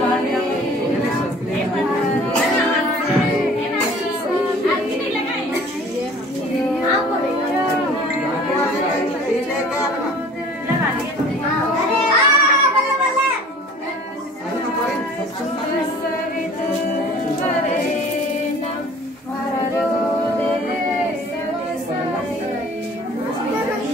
बाहर नहीं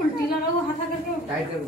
उल्टी लगा वो हाथा करके टाइट कर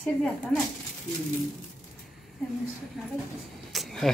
सिर भी आता ना हाँ।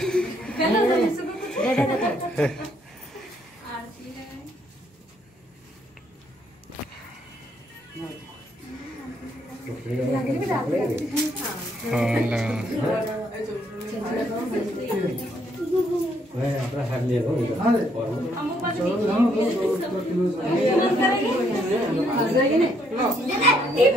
लगा हाथ ले लो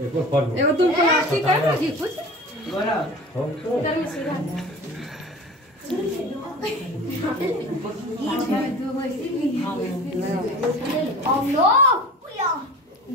देखो फल एगो तुम प्लास्टिक कर दो जी कुछ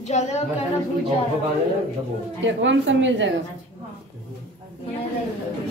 जगह करना भूल जा है सब मिल जाएगा अरे रुको रे कहाँ को डाला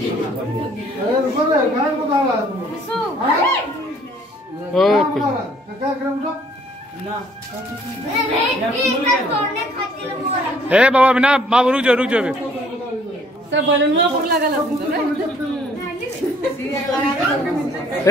है बाबा बिना बाबू रुक जाओ रुक जाओ। सब बैलून फूल लगा लो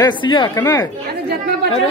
ए, सिया कना है? लगा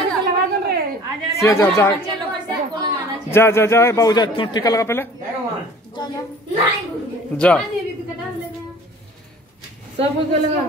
सिया, जा जा। जा जा जा बाबू, जा, तू टीका लगा पहले। जा। सबको लगा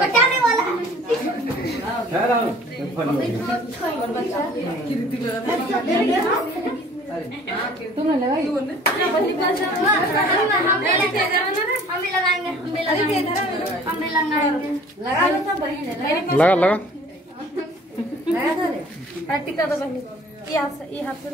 कटाने वाला है ना तुमने लगाई हम भी लगाएँगे हम लगाएँगे हम लगाएँगे लगा बहन लगा लगा टीका दो बहनी ये हाथ से ये हाथ से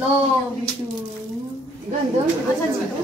लो बिटू अच्छा अच्छा तो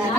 है।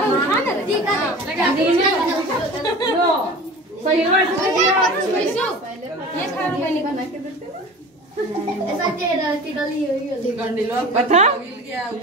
है बता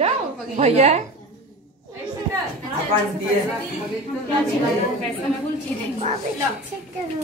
जाओ भैया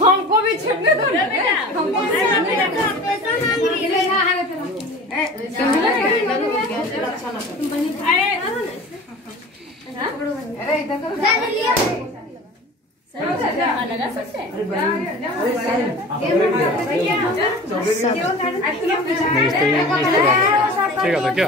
हमको भी छिड़ने दो। हमको भी ठीक है क्या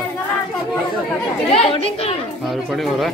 हाँ रिकॉर्डिंग हो रहा है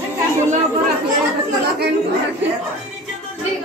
बेटा बोला बड़ा लगा के ठीक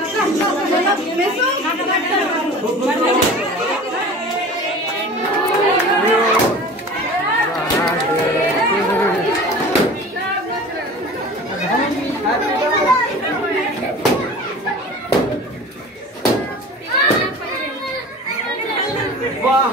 वाह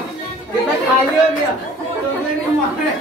कितना खाली हो गया। तो नहीं मारे।